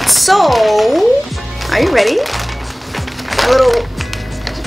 so are you ready? A little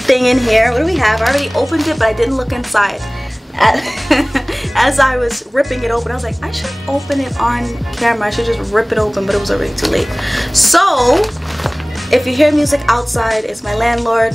thing in here. What do we have? I already opened it, but I didn't look inside. As I was ripping it open, I was like, I should open it on camera. I should just rip it open, but it was already too late. So, if you hear music outside, it's my landlord.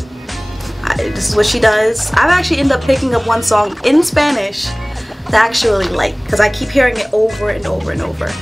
I, this is what she does. I've actually ended up picking up one song in Spanish that I actually like because I keep hearing it over and over and over.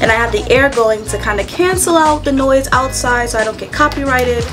And I have the air going to kind of cancel out the noise outside so I don't get copyrighted.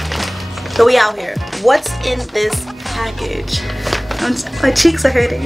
But we out here. What's in this package? my cheeks are hurting.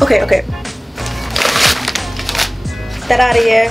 Okay, okay. That out of here.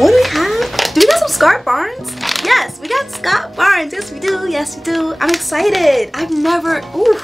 What do we have? Do we got some Scott Barnes? Yes, we got Scott Barnes. Yes, we do. Yes, we do. I'm excited. I've never. Ooh.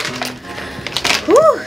Ooh.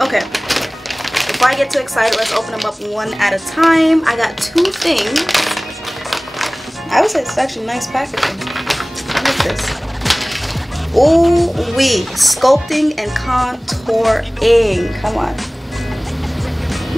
Okay. Before I get too excited, let's open them up one at a time. I got two things. I would say it's actually nice packaging. Look at this. Ooh wee. Sculpting and contouring. Come on.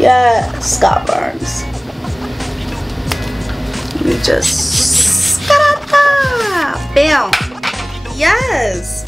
Yeah, Scott. Let me just bam. Yes.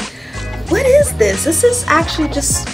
What is this? This is actually just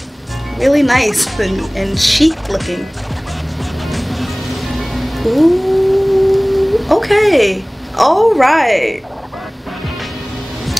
really nice and, and chic looking. Ooh. Okay. All right.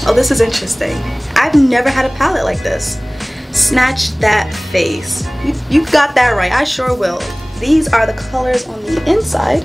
Oh, this is interesting. I've never had a palette like this. Snatch that face. You, you got that right. I sure will. These are the colors on the inside.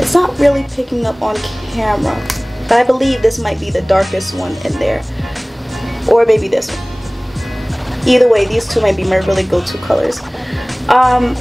It's not really picking up on camera. But I believe this might be the darkest one in there. Or maybe this one. Either way, these two might be my really go-to colors. Um,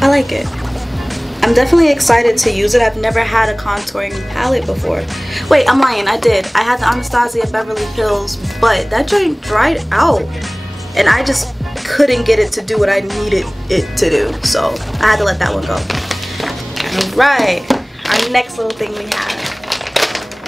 I like it. I'm definitely excited to use it. I've never had a contouring palette before. Wait, I'm lying. I did. I had the Anastasia Beverly Hills, but that joint dried out. And I just couldn't get it to do what I needed it to do. So I had to let that one go. Alright, our next little thing we have.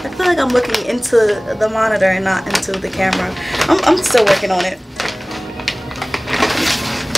I feel like I'm looking into the monitor and not into the camera. I'm, I'm still working on it.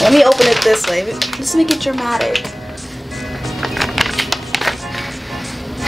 Let me open it this way. Let's make it dramatic.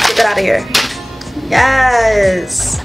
Get it out of here. Yes.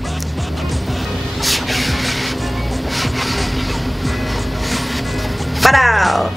Ba-dow.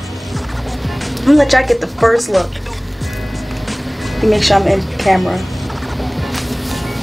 I'm gonna let y'all get the first look. Let me make sure I'm in camera.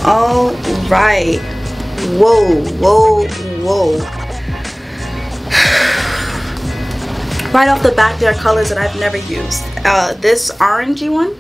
All right. Whoa, whoa, whoa. right off the bat, there are colors that I've never used. Uh, this orangey one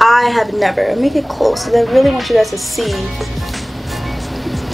I have never. Me get close because I really want you guys to see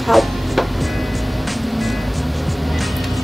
how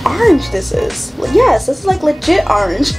orange this is. Yes, this is like legit orange.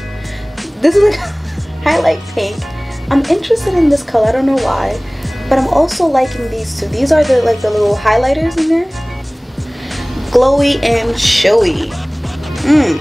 This is like highlight pink. I'm interested in this color. I don't know why. But I'm also liking these two. These are the like the little highlighters in there. Glowy and showy. Mmm.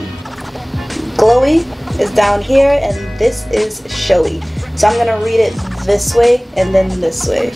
Glowy is down here and this is showy. So I'm to read it this way and then this way.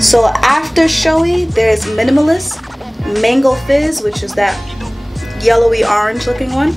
So after showy, there's minimalist, mango fizz, which is that yellowy orange looking one.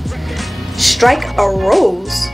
Strike a rose.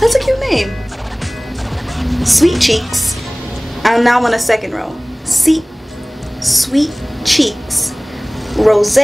That's a cute name. Sweet cheeks. I'm now on a second row. See, sweet cheeks. Rose.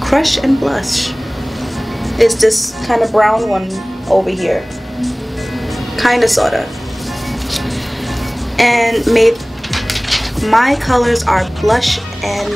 Crush and blush. It's this kind of brown one over here kind of sorta and made my colors are blush and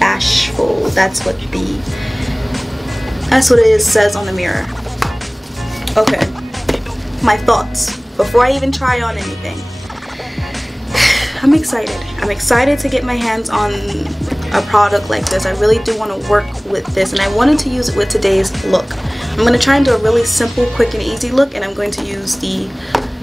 bashful that's what the that's what it says on the mirror okay my thoughts before I even try on anything I'm excited I'm excited to get my hands on a product like this I really do want to work with this and I wanted to use it with today's look I'm going to try and do a really simple, quick, and easy look, and I'm going to use the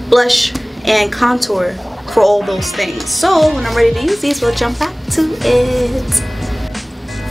blush and contour for all those things. So when I'm ready to use these, we'll jump back to it.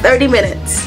30 minutes.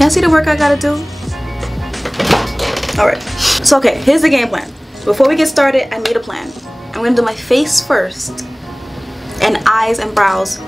Y'all see the work I gotta do? Alright, so okay, here's the game plan. Before we get started, I need a plan. I'm gonna do my face first and eyes and brows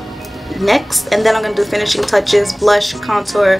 next and then I'm gonna do finishing touches blush contour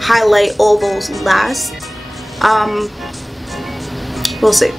highlight all those last. Um we'll see.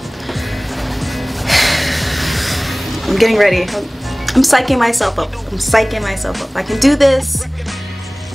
I'm getting ready. I'm psyching myself up. I'm psyching myself up. I can do this.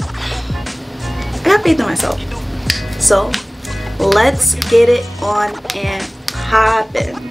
I got faith in myself. So let's get it on and popping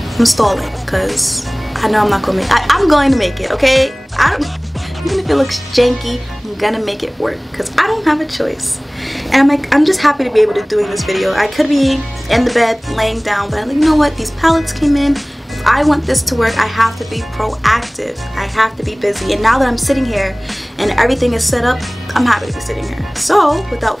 I'm stalling because I know I'm not gonna make I, I'm going to make it okay? I don't even if it looks janky I'm gonna make it work because I don't have a choice. And I'm like I'm just happy to be able to doing this video. I could be in the bed laying down but I'm like you know what? These palettes came in. If I want this to work I have to be proactive. I have to be busy. And now that I'm sitting here and everything is set up I'm happy to be sitting here so without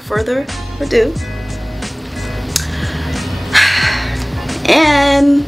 further ado and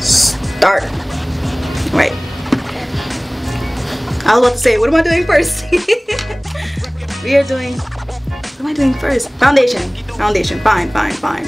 start. Right. I was about to say, what am I doing first? we are doing, what am I doing first? Foundation. Foundation. Fine, fine, fine.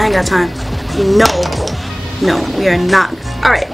I ain't got time. No. No, we are not. All right,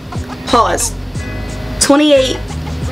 pause. 28,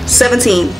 17.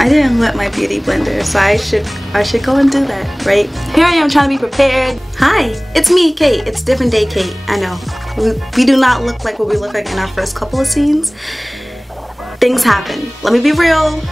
I didn't let my beauty blender, so I should I should go and do that, right? Here I am trying to be prepared. Hi, it's me, Kate. It's different day, Kate. I know. We, we do not look like what we look like in our first couple of scenes. Things happen. Let me be real.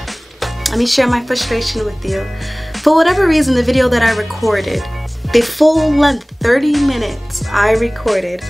Let me share my frustration with you. For whatever reason, the video that I recorded the full length 30 minutes I recorded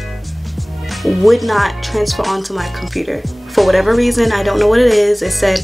would not transfer onto my computer. For whatever reason, I don't know what it is. It said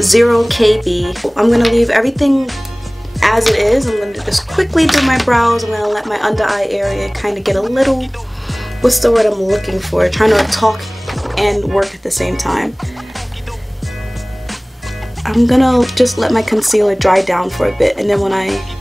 0 KB. I'm gonna leave everything as it is. I'm gonna just quickly do my brows. I'm gonna let my under eye area kind of get a little, what's the word I'm looking for? Trying to talk and work at the same time. I'm gonna just let my concealer dry down for a bit and then when I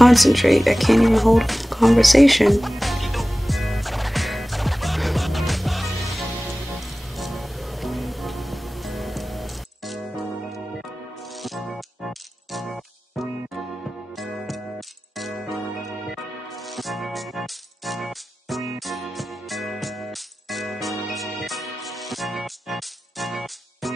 concentrate. I can't even hold conversation.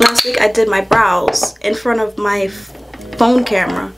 Last week I did my brows in front of my phone camera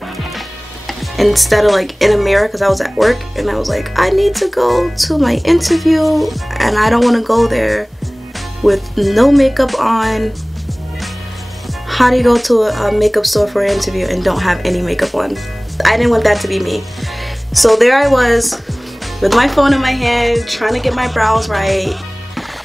instead of like in a mirror because I was at work and I was like I need to go to my interview and I don't want to go there with no makeup on. How do you go to a, makeup store for an interview and don't have any makeup on? I didn't want that to be me. So there I was with my phone in my hand trying to get my brows right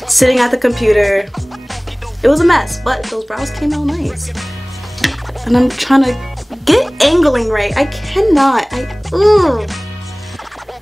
sitting at the computer it was a mess, but those brows came out nice. And I'm trying to get angling right. I cannot. I, ugh. Mm.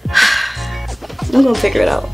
I'm gonna figure it out.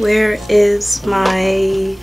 Where is my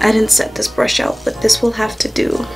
I didn't set this brush out but this will have to do.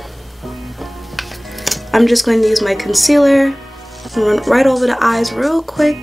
I'm just going to use my concealer. And run right over the eyes real quick.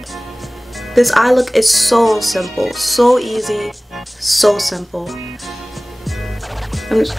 This eye look is so simple so easy so simple. Just,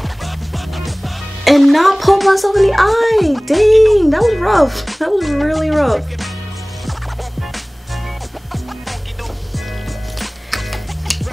and not poke myself in the eye. Dang that was rough. That was really rough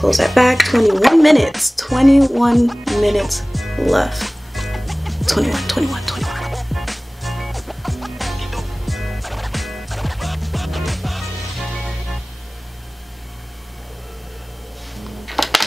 close that back 21 minutes. 21 minutes left. 21 21 21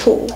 cool.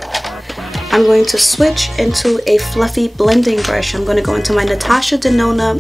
I'm going to switch into a fluffy blending brush. I'm going to go into my Natasha Denona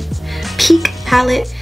Peak palette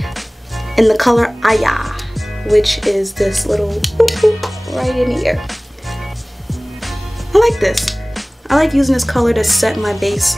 in the color Aya which is this little right in here I like this. I like using this color to set my base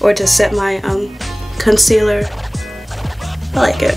or to set my um, concealer. I like it.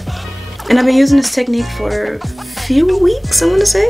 And I've been using this technique for a few weeks, I want to say.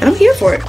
And I'm here for it.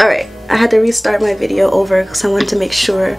Alright, I had to restart my video over because I wanted to make sure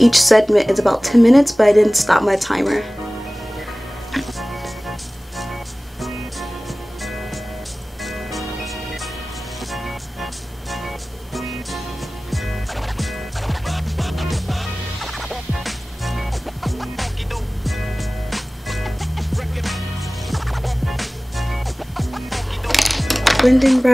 each segment is about 10 minutes, but I didn't stop my timer.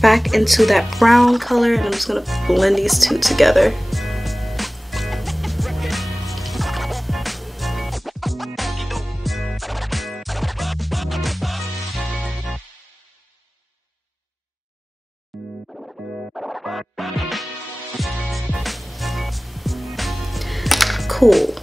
Back into that brown color and I'm just going to blend these two together. Cool.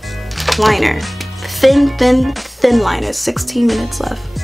Liner. Thin, thin, thin liner. 16 minutes left.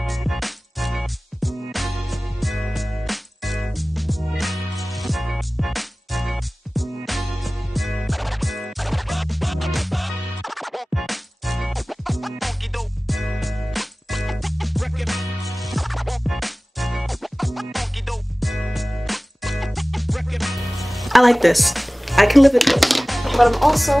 Like this. I can live with this. But I'm also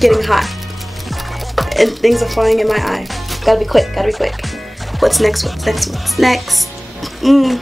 getting hot. And things are flying in my eye. Gotta be quick, gotta be quick. What's next, what's next, what's next? Mm.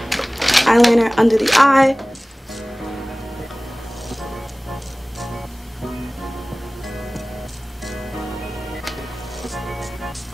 Eyeliner under the eye.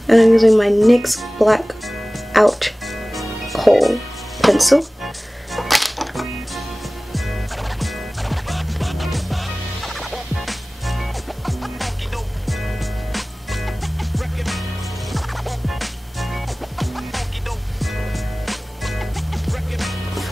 And I'm using my NYX Black Out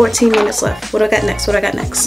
14 minutes left. What do I got next? What do I got next?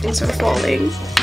Things are falling.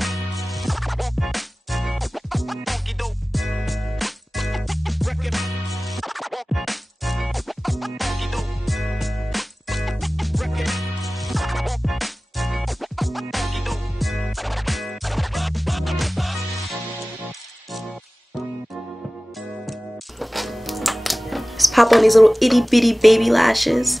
Pop on these little itty bitty baby lashes.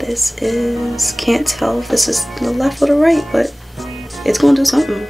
This is, can't tell if this is the left or the right, but it's gonna do something.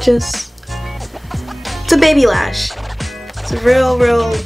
Just, it's a baby lash. It's a real, real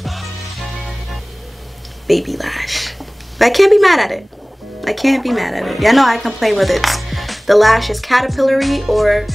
baby lash. But I can't be mad at it. I can't be mad at it. Yeah, I know I complain whether it's the lash is caterpillary or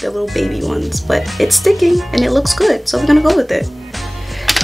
the little baby ones, but it's sticking and it looks good, so we're gonna go with it.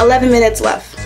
11 minutes left.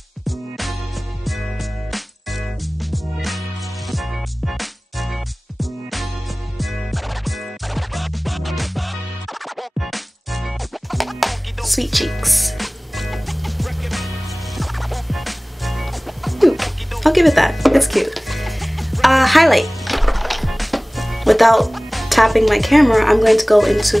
Without tapping my camera, I'm going to go into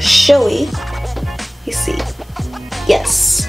Showy. You see. Yes.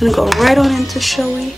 I'm gonna go right on into Showy.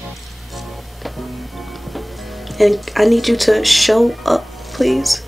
And I need you to show up, please.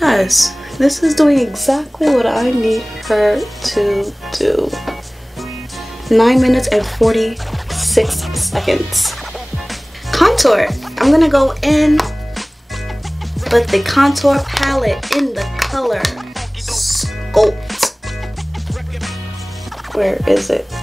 Yes, this is doing exactly what I need her to do. 9 minutes and 46 seconds. Contour. I'm gonna go in with the contour palette in the color Sculpt. Where is it?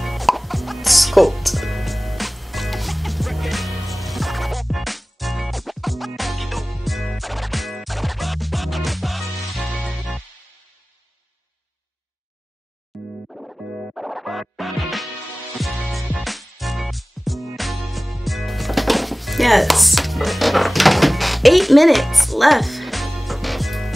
Minutes left.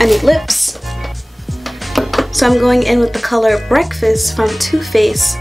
I need lips. So I'm going in with the color Breakfast from Too Faced.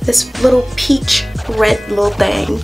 This little peach red little thing.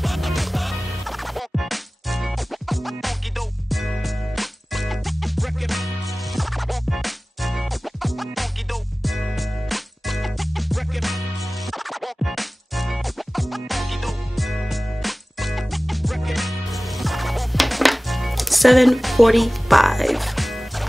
745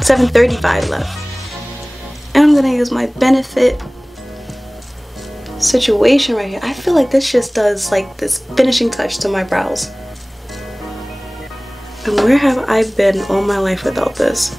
735 left and I'm gonna use my benefit situation right here. I feel like this just does like this finishing touch to my brows. And where have I been all my life without this?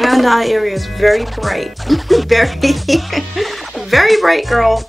Around eye area is very bright. Very very bright girl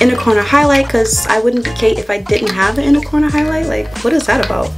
inner corner highlight because I wouldn't be Kate if I didn't have an inner corner highlight. Like, what is that about?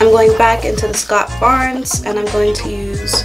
I'm going back into the Scott Barnes and I'm going to use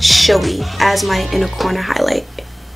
Showy as my inner corner highlight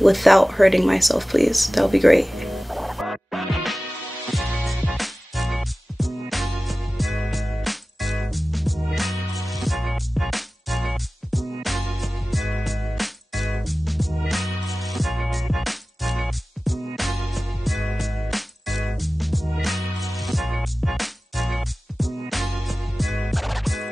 without hurting myself, please. That would be great.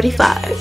Five forty-five.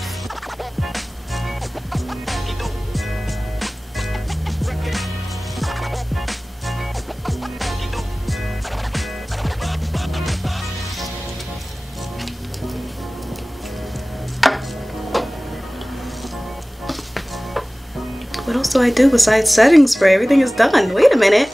What else do I do besides setting spray? Everything is done. Wait a minute.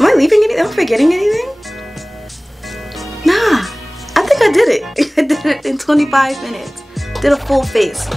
Am I leaving anything? Am I forgetting anything? 25 minutes. Did a full face.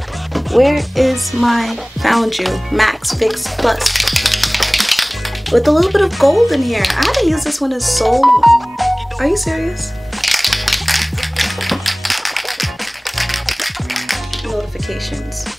Where is my Found You Max Fix Plus? With a little bit of gold in here. I haven't used this one in so Are you serious? Notifications.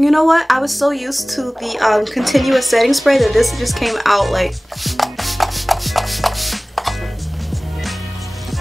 You know what? I was so used to the um, continuous setting spray that this just came out like...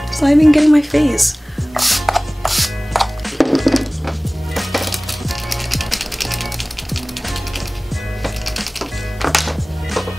It's not even getting my face.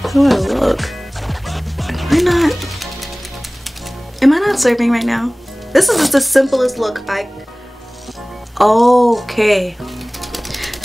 How do I look? Am I not... Am I not serving right now? This is just the simplest look I Okay.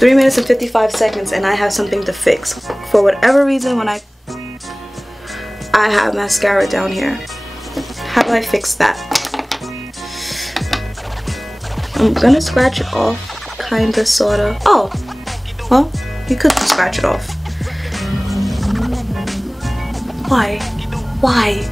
3 minutes and 55 seconds and I have something to fix. For whatever reason when I I have mascara down here. How do I fix that? I'm gonna scratch it off kinda sorta. Oh! Well, you could scratch it off. Why? Why?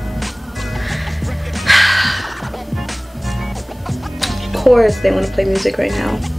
Of course they want to play music right now.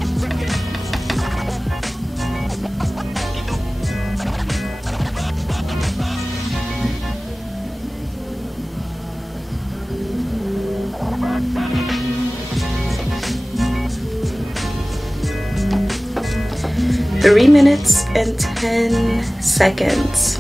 Minutes and 10 seconds.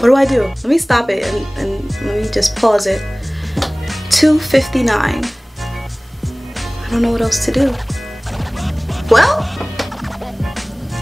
What do I do? Let me stop it and, and let me just pause it. 2.59. I don't know what else to do. Well,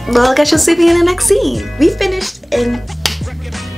well, I guess you'll see me in the next scene. We finished in,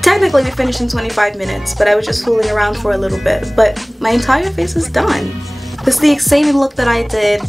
technically we finished in 25 minutes, but I was just fooling around for a little bit. But my entire face is done. This is the same look that I did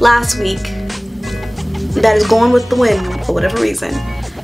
last week that is going with the wind for whatever reason.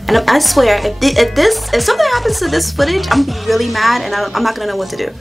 And I swear, if, if this, if something happens to this footage, I'm gonna be really mad and I'm not gonna know what to do.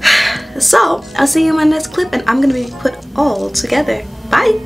So, I'll see you in my next clip and I'm to be put all together. Bye!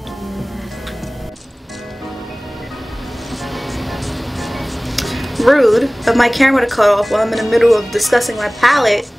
Rude of my camera to cut off while I'm in the middle of discussing my palette.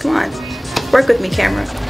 Come on, work with me camera.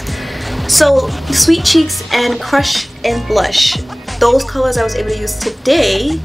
So, Sweet Cheeks and Crush and Blush. Those colors I was able to use today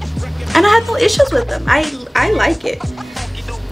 and I had no issues with them. I, I like it.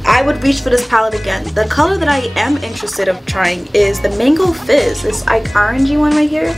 I would reach for this palette again. The color that I am interested of trying is the Mango Fizz. This like orangey one right here.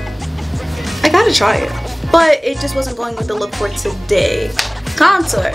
I gotta try it. But it just wasn't going with the look for today. Contour.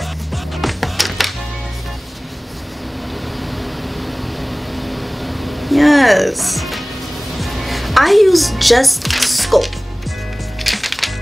Yes. I use just Sculpt.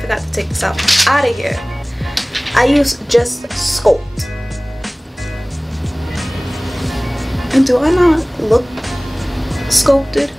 Forgot to take this out. Out of here. I use just Sculpt. And do I not look sculpted?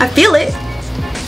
I feel it.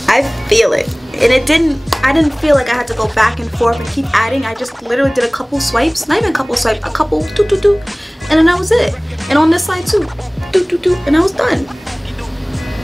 I feel it. And it didn't, I didn't feel like I had to go back and forth and keep adding. I just literally did a couple swipes. Not even a couple swipes, a couple do do do. And then that was it. And on this side too. Do do do. And I was done.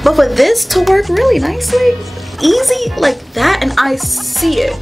But for this to work really nicely, easy like that, and I see it.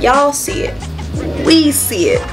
Y'all see it. We see it.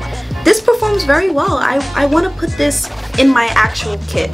This performs very well. I, I want to put this in my actual kit.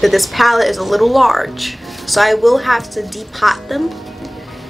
But this palette is a little large. So I will have to depot them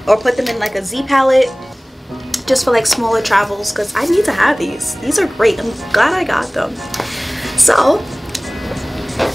or put them in like a Z palette just for like smaller travels because I need to have these. These are great. I'm glad I got them. So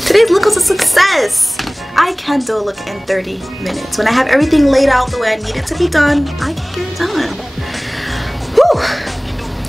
today's look was a success. I can do a look in 30 minutes. When I have everything laid out the way I need it to be done, I can get it done. Whew.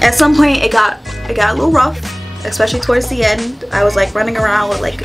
At some point it got it got a little rough, especially towards the end. I was like running around with like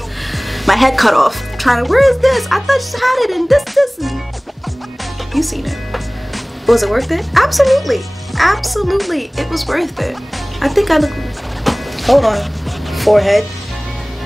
my head cut off, trying to, where is this? I thought you had it in this, this, and you seen it. Was it worth it? Absolutely. Absolutely. It was worth it. I think I look... Hold on. Forehead.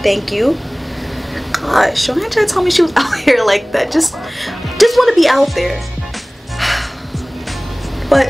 Thank you. Gosh, why didn't you tell me she was out here like that? Just, just want to be out there. But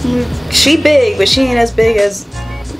mm, she big, but she ain't as big as.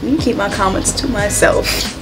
You keep my comments to myself.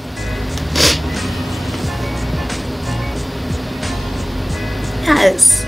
Yes.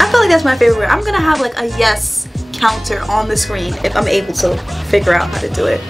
I feel like that's my favorite. I'm gonna have like a yes counter on the screen if I'm able to figure out how to do it.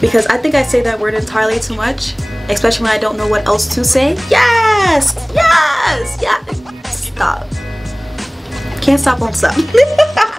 Because I think I say that word entirely too much, especially when I don't know what else to say. Yes! Yes! Yeah! Stop. Can't stop, won't stop.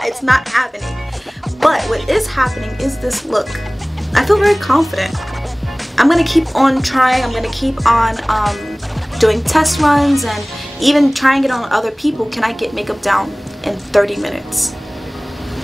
it's not happening. But what is happening is this look. I feel very confident. I'm gonna keep on trying. I'm gonna keep on um, doing test runs and even trying it on other people. Can I get makeup down in 30 minutes?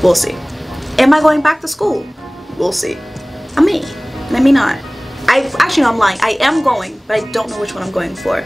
We'll see. Am I going back to school? We'll see. I may. I may not. I actually no, I'm lying. I am going, but I don't know which one I'm going for.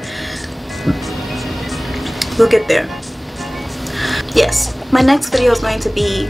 We'll get there. Yes, my next video is going to be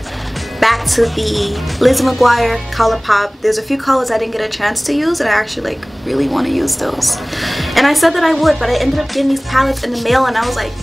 back to the Lizzie McGuire Colourpop. There's a few colors I didn't get a chance to use and I actually like really want to use those. And I said that I would, but I ended up getting these palettes in the mail and I was like,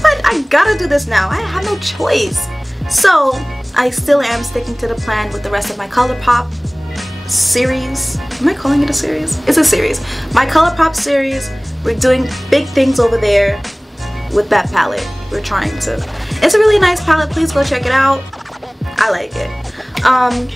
but I gotta do this now. I have no choice. So I still am sticking to the plan with the rest of my Colourpop series. Am I calling it a series? It's a series. My Colourpop series. We're doing big things over there with that palette. We're trying to. It's a really nice palette. Please go check it out. I like it. Um,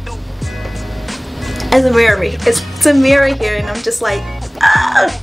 as a mirror, it's, it's a mirror here, and I'm just like, ah,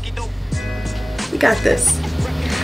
we got this.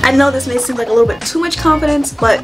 I know this may seem like a little bit too much confidence, but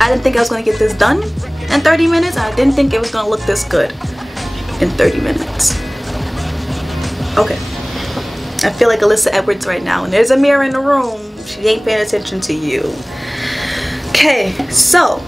I didn't think I was going to get this done in 30 minutes. and I didn't think it was going to look this good in 30 minutes. Okay. I feel like Alyssa Edwards right now, and there's a mirror in the room. She ain't paying attention to you. Okay, so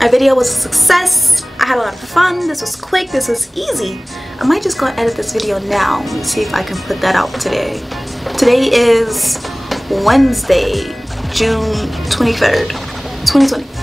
our video was a success. I had a lot of fun. This was quick. This was easy. I might just go edit this video now and see if I can put that out today. Today is Wednesday, June 23rd, 2020.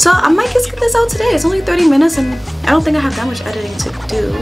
So I might just get this out today. It's only 30 minutes and I don't think I have that much editing to do.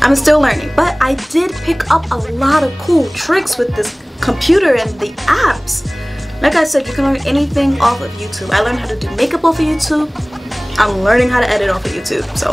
I'm still learning, but I did pick up a lot of cool tricks with this computer and the apps. Like I said, you can learn anything off of YouTube. I learned how to do makeup off of YouTube. I'm learning how to edit off of YouTube. So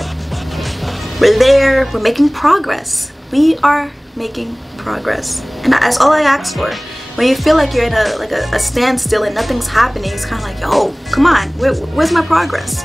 we're there. We're making progress. We are making progress. And that's all I ask for when you feel like you're in a like a, a standstill and nothing's happening, it's kind of like, oh, come on, where, where's my progress?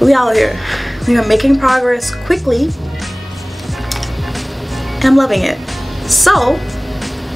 We out here. We are making progress quickly, and I'm loving it. So,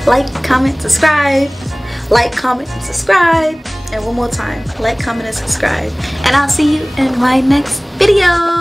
like, comment, subscribe. Like, comment, and subscribe. And one more time, like, comment, and subscribe. And I'll see you in my next video.